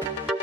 Música